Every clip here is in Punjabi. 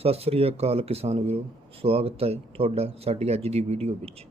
ਸਤਿ ਸ੍ਰੀ ਅਕਾਲ ਕਿਸਾਨ ਵੀਰੋ, ਸਵਾਗਤ ਹੈ ਤੁਹਾਡਾ ਸਾਡੀ ਅੱਜ ਦੀ ਵੀਡੀਓ ਵਿੱਚ।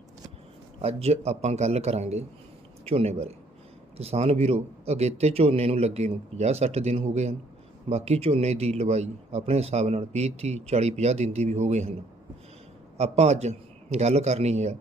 ਅੱਜ ਆਪਾਂ ਗੱਲ ਕਰਾਂਗੇ ਝੋਨੇ ਬਾਰੇ। ਕਿਸਾਨ ਵੀਰੋ, ਅਗੇਤੇ ਝੋਨੇ ਨੂੰ ਲੱਗੇ ਨੂੰ 50-60 ਦਿਨ ਹੋ ਗਏ ਹਨ। ਬਾਕੀ ਝੋਨੇ ਦੀ ਲਵਾਈ ਆਪਣੇ ਹਿਸਾਬ ਨਾਲ 30 30 40 50 ਦਿਨ ਦੀ ਵੀ ਹੋ ਗਏ ਹਨ। ਆਪਾਂ ਅੱਜ ਗੱਲ ਕਰਨੀ ਹੈ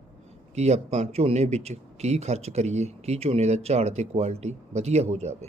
ਕਿ ਆਪਾਂ ਝੋਨੇ ਵਿੱਚ ਕੀ ਖਰਚ ਕਰੀਏ, ਕੀ ਝੋਨੇ ਦਾ ਝਾੜ ਤੇ ਕੁਆਲਿਟੀ ਵਧੀਆ ਹੋ ਜਾਵੇ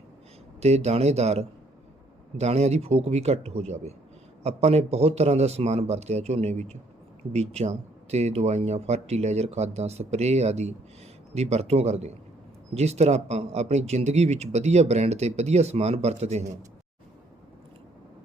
ਤੇ ਦਾਣੇਦਾਰ, ਦਾਣਿਆਂ ਦੀ ਫੋਕ ਵੀ ਘੱਟ ਹੋ ਜਾਵੇ। ਆਪਾਂ ਨੇ ਬਹੁਤ ਤਰ੍ਹਾਂ ਦਾ ਸਮਾਨ ਵਰਤਿਆ ਝੋਨੇ ਵਿੱਚ। ਬੀਜਾਂ ਤੇ ਦਵਾਈਆਂ, ਫਰਟੀਲਾਈਜ਼ਰ, ਖਾਦਾਂ, ਸਪਰੇਅ ਆਦਿ ਦੀ ਵਰਤੋਂ ਕਰਦੇ ਹਾਂ। ਜਿਸ ਤਰ੍ਹਾਂ ਆਪਾਂ ਆਪਣੀ ਜ਼ਿੰਦਗੀ ਵਿੱਚ ਵਧੀਆ ਬ੍ਰਾਂਡ ਤੇ ਵਧੀਆ ਸਮਾਨ ਵਰਤਦੇ ਹਾਂ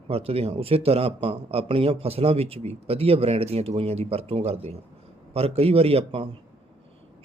ਵਰਤਦੇ ਹਾਂ, ਉਸੇ ਤਰ੍ਹਾਂ ਆਪਾਂ ਆਪਣੀਆਂ ਫਸਲਾਂ ਵਿੱਚ ਵੀ ਵਧੀਆ ਬ੍ਰਾਂਡ ਦੀਆਂ ਦਵਾਈਆਂ ਦੀ ਵਰਤੋਂ ਕਰਦੇ ਹਾਂ। ਪਰ ਕਈ ਵਾਰੀ ਆਪਾਂ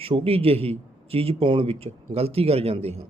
ਛੋਟੀ ਜਿਹੀ ਚੀਜ਼ ਪਾਉਣ ਵਿੱਚ ਗਲਤੀ ਕਰ ਜਾਂਦੇ ਹਾਂ।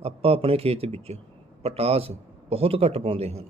ਆਪਾਂ ਆਪਣੇ ਖੇਤ ਵਿੱਚ ਪੋਟਾਸ ਬਹੁਤ ਘੱਟ ਪਾਉਂਦੇ ਹਨ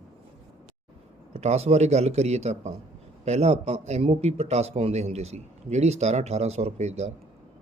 ਪਟਾਸ ਬਾਰੇ ਗੱਲ ਕਰੀਏ ਤਾਂ ਆਪਾਂ, ਪਹਿਲਾਂ ਆਪਾਂ ਐਮਓਪੀ ਪਟਾਸ ਪਾਉਂਦੇ ਹੁੰਦੇ ਸੀ, ਜਿਹੜੀ 17 1800 ਰੁਪਏ ਦਾ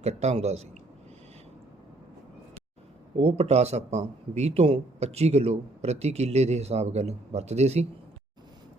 ਕੱਟਾ ਹੁੰਦਾ ਸੀ। ਉਹ ਪਟਾਸ ਆਪਾਂ 20 ਤੋਂ 25 ਕਿਲੋ ਪ੍ਰਤੀ ਕਿੱਲੇ ਦੇ ਹਿਸਾਬ ਨਾਲ ਵਰਤਦੇ ਸੀ।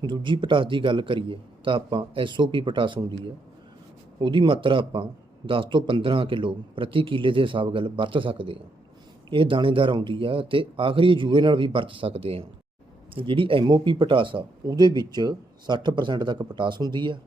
ਦੂਜੀ ਪਟਾਸ ਦੀ ਗੱਲ ਕਰੀਏ ਤਾਂ ਆਪਾਂ ਐਸਓਪੀ ਪਟਾਸ ਹੁੰਦੀ ਹੈ ਉਹਦੀ ਮਾਤਰਾ ਆਪਾਂ 10 ਤੋਂ 15 ਕਿਲੋ ਪ੍ਰਤੀ ਕਿੱਲੇ ਦੇ ਹਿਸਾਬ ਨਾਲ ਵਰਤ ਸਕਦੇ ਹਾਂ ਇਹ ਦਾਣੇਦਾਰ ਆਉਂਦੀ ਹੈ ਅਤੇ ਆਖਰੀ ਜੂਰੇ ਨਾਲ ਵੀ ਵਰਤ ਸਕਦੇ ਹਾਂ ਜਿਹੜੀ ਐਮਓਪੀ ਪਟਾਸ ਆ, ਉਹਦੇ ਵਿੱਚ 60% ਤੱਕ ਪਟਾਸ ਹੁੰਦੀ ਆ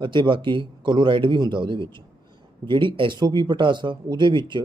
ਅਤੇ ਬਾਕੀ ਕਲੋਰਾਈਡ ਵੀ ਹੁੰਦਾ ਉਹਦੇ ਵਿੱਚ। ਜਿਹੜੀ ਐਸਓਪੀ ਪਟਾਸ ਆ, ਉਹਦੇ ਵਿੱਚ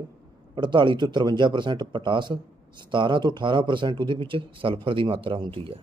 48 ਤੋਂ 53% ਪਟਾਸ 17 ਤੋਂ 18% ਉਹਦੇ ਵਿੱਚ ਸਲਫਰ ਦੀ ਮਾਤਰਾ ਹੁੰਦੀ ਹੈ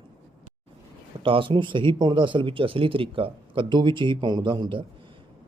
ਪਟਾਸ ਨੂੰ ਸਹੀ ਪਾਉਣ ਦਾ ਅਸਲ ਵਿੱਚ ਅਸਲੀ ਤਰੀਕਾ ਕੱਦੂ ਵਿੱਚ ਹੀ ਪਾਉਣ ਦਾ ਹੁੰਦਾ।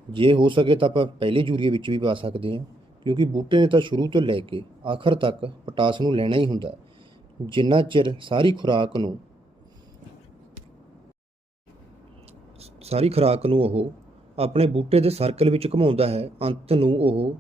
ਜੇ ਹੋ ਸਕੇ ਤਾਂ ਆਪਾਂ ਪਹਿਲੇ ਯੂਰੀਏ ਵਿੱਚ ਵੀ ਪਾ ਸਕਦੇ ਹਾਂ, ਕਿਉਂਕਿ ਬੂਟੇ ਨੇ ਤਾਂ ਸ਼ੁਰੂ ਤੋਂ ਲੈ ਕੇ ਆਖਰ ਤੱਕ ਪਟਾਸ ਨੂੰ ਲੈਣਾ ਹੀ ਹੁੰਦਾ। ਜਿੰਨਾ ਚਿਰ ਸਾਰੀ ਖੁਰਾਕ ਨੂੰ ਸਾਰੀ ਖੁਰਾਕ ਨੂੰ ਉਹ ਆਪਣੇ ਬੂਟੇ ਦੇ ਸਰਕਲ ਵਿੱਚ ਘੁਮਾਉਂਦਾ ਹੈ, ਅੰਤ ਨੂੰ ਉਹ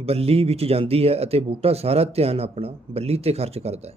ਬੱਲੀ ਵਿੱਚ ਜਾਂਦੀ ਹੈ ਅਤੇ ਬੂਟਾ ਸਾਰਾ ਧਿਆਨ ਆਪਣਾ ਬੱਲੀ ਤੇ ਖਰਚ ਕਰਦਾ ਹੈ।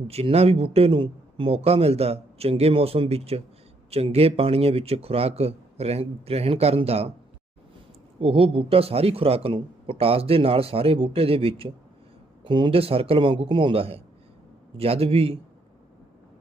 ਜਿੰਨਾ ਵੀ ਬੂਟੇ ਨੂੰ ਮੌਕਾ ਮਿਲਦਾ ਚੰਗੇ ਮੌਸਮ ਵਿੱਚ, ਚੰਗੇ ਪਾਣੀਆਂ ਵਿੱਚ ਖੁਰਾਕ ਰਹਿ- ਗ੍ਰਹਿਣ ਕਰਨ ਦਾ, ਉਹ ਬੂਟਾ ਸਾਰੀ ਖੁਰਾਕ ਨੂੰ ਪੋਟਾਸ ਦੇ ਨਾਲ ਸਾਰੇ ਬੂਟੇ ਦੇ ਵਿੱਚ ਖੂਨ ਦੇ ਸਰਕਲ ਵਾਂਗੂ ਘੁਮਾਉਂਦਾ ਹੈ। ਜਦ ਵੀ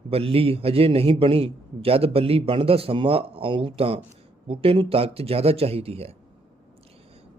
ਬੱਲੀ ਹਜੇ ਨਹੀਂ ਬਣੀ, ਜਦ ਬੱਲੀ ਬਣਦਾ ਸਮਾਂ ਆਉ ਤਾਂ ਬੂਟੇ ਨੂੰ ਤਾਕਤ ਜ਼ਿਆਦਾ ਚਾਹੀਦੀ ਹੈ।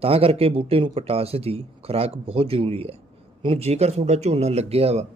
ਤਾਂ ਕਰਕੇ ਬੂਟੇ ਨੂੰ ਪੋਟਾਸ ਦੀ ਖੁਰਾਕ ਬਹੁਤ ਜ਼ਰੂਰੀ ਹੈ। ਹੁਣ ਜੇਕਰ ਤੁਹਾਡਾ ਝੋਨਾ ਲੱਗਿਆ ਵਾ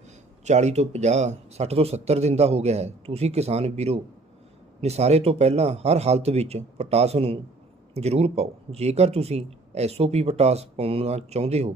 40 ਤੋਂ 50 60 ਤੋਂ 70 ਦਿਨ ਦਾ ਹੋ ਗਿਆ ਹੈ, ਤੁਸੀਂ ਕਿਸਾਨ ਵੀਰੋ, ਨਿਸਾਰੇ ਤੋਂ ਪਹਿਲਾਂ ਹਰ ਹਾਲਤ ਵਿੱਚ ਪੋਟਾਸ ਨੂੰ ਜ਼ਰੂਰ ਪਾਓ। ਜੇਕਰ ਤੁਸੀਂ ਐਸਓਪੀ ਪੋਟਾਸ ਪਾਉਣਾ ਚਾਹੁੰਦੇ ਹੋ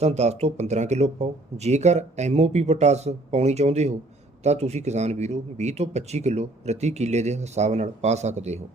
ਤਾਂ 10 ਤੋਂ 15 ਕਿਲੋ ਪਾਓ। ਜੇਕਰ ਐਮਓਪੀ ਪੋਟਾਸ ਪਾਉਣੀ ਚਾਹੁੰਦੇ ਹੋ, ਤਾਂ ਤੁਸੀਂ ਕਿਸਾਨ ਵੀਰੋ 20 ਤੋਂ 25 ਕਿਲੋ ਪ੍ਰਤੀ ਕਿੱਲੇ ਦੇ ਹਿਸਾਬ ਨਾਲ ਪਾ ਸਕਦੇ ਹੋ।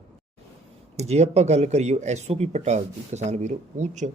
ਜੇ ਆਪਾਂ ਗੱਲ ਕਰੀਏ ਐਸਓਪੀ ਪੋਟਾਸ ਦੀ, ਕਿਸਾਨ ਵੀਰੋ ਉਹ 'ਚ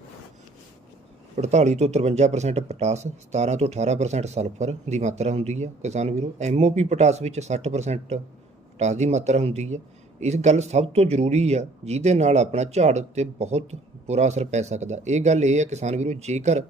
48 ਤੋਂ 53% ਪੋਟਾਸ 17 ਤੋਂ 18% ਸਲਫਰ ਦੀ ਮਾਤਰਾ ਹੁੰਦੀ ਹੈ ਕਿਸਾਨ ਵੀਰੋ ਐਮਓਪੀ ਪੋਟਾਸ ਵਿੱਚ 60% ਪੋਟਾਸ ਦੀ ਮਾਤਰਾ ਹੁੰਦੀ ਹੈ ਇਸ ਗੱਲ ਸਭ ਤੋਂ ਜ਼ਰੂਰੀ ਆ, ਜਿਹਦੇ ਨਾਲ ਆਪਣਾ ਝਾੜ ਉੱਤੇ ਬਹੁਤ ਬੁਰਾ ਅਸਰ ਪੈ ਸਕਦਾ। ਇਹ ਗੱਲ ਇਹ ਹੈ ਕਿਸਾਨ ਵੀਰੋ, ਜੇਕਰ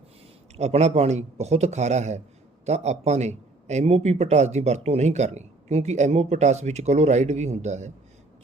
ਆਪਣਾ ਪਾਣੀ ਬਹੁਤ ਖਾਰਾ ਹੈ, ਤਾਂ ਆਪਾਂ ਨੇ ਐਮਓਪੀ ਪੋਟਾਸ ਦੀ ਵਰਤੋਂ ਨਹੀਂ ਕਰਨੀ, ਕਿਉਂਕਿ ਐਮਓ ਪੋਟਾਸ ਵਿੱਚ ਕਲੋਰਾਈਡ ਵੀ ਹੁੰਦਾ ਹੈ,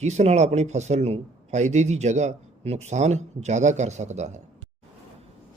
ਜਿਸ ਨਾਲ ਆਪਣੀ ਫਸਲ ਨੂੰ ਫਾਇਦੇ ਦੀ ਜਗ੍ਹਾ ਨੁਕਸਾਨ ਜ਼ਿਆਦਾ ਕਰ ਸਕਦਾ ਹੈ।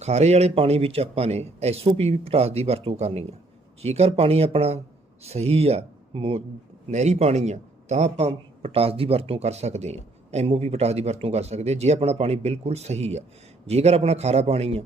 ਖਾਰੇ ਵਾਲੇ ਪਾਣੀ ਵਿੱਚ ਆਪਾਂ ਨੇ ਐਸਓਪੀ ਪੋਟਾਸ ਦੀ ਵਰਤੋਂ ਕਰਨੀ ਹੈ। ਜੇਕਰ ਪਾਣੀ ਆਪਣਾ ਸਹੀ ਆ ਨਹਿਰੀ ਪਾਣੀ ਆ, ਤਾਂ ਆਪਾਂ ਪੋਟਾਸ ਦੀ ਵਰਤੋਂ ਕਰ ਸਕਦੇ ਹਾਂ ਐਮਓਪੀ ਪੋਟਾਸ ਦੀ ਵਰਤੋਂ ਕਰ ਸਕਦੇ ਜੇ ਆਪਣਾ ਪਾਣੀ ਬਿਲਕੁਲ ਸਹੀ ਆ। ਜੇਕਰ ਆਪਣਾ ਖਾਰਾ ਪਾਣੀ ਆ,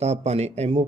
ਤਾਂ ਆਪਾਂ ਨੇ ਐਮਓ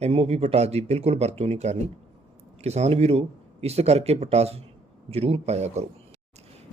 ਐਮਓਪੀ ਪੋਟਾਸ ਦੀ ਬਿਲਕੁਲ ਵਰਤੋਂ ਨਹੀਂ ਕਰਨੀ। ਕਿਸਾਨ ਵੀਰੋ, ਇਸ ਕਰਕੇ ਪੋਟਾਸ ਜ਼ਰੂਰ ਪਾਇਆ ਕਰੋ।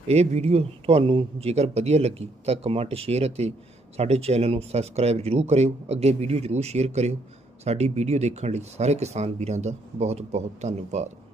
ਇਹ ਵੀਡੀਓ ਤੁਹਾਨੂੰ ਜੇਕਰ ਵਧੀਆ ਲੱਗੀ ਤਾਂ ਕਮੈਂਟ, ਸ਼ੇਅਰ ਅਤੇ ਸਾਡੇ ਚੈਨਲ ਨੂੰ ਸਬਸਕ੍ਰਾਈਬ ਜ਼ਰੂਰ ਕਰਿਓ। ਅੱਗੇ ਵੀਡੀਓ ਜ਼ਰੂਰ ਸ਼ੇਅਰ ਕਰਿਓ। ਸਾਡੀ ਵੀਡੀਓ ਦੇਖਣ ਲਈ ਸਾਰੇ ਕਿਸਾਨ ਵੀਰਾਂ ਦਾ ਬਹੁਤ ਬਹੁਤ ਧੰਨਵਾਦ।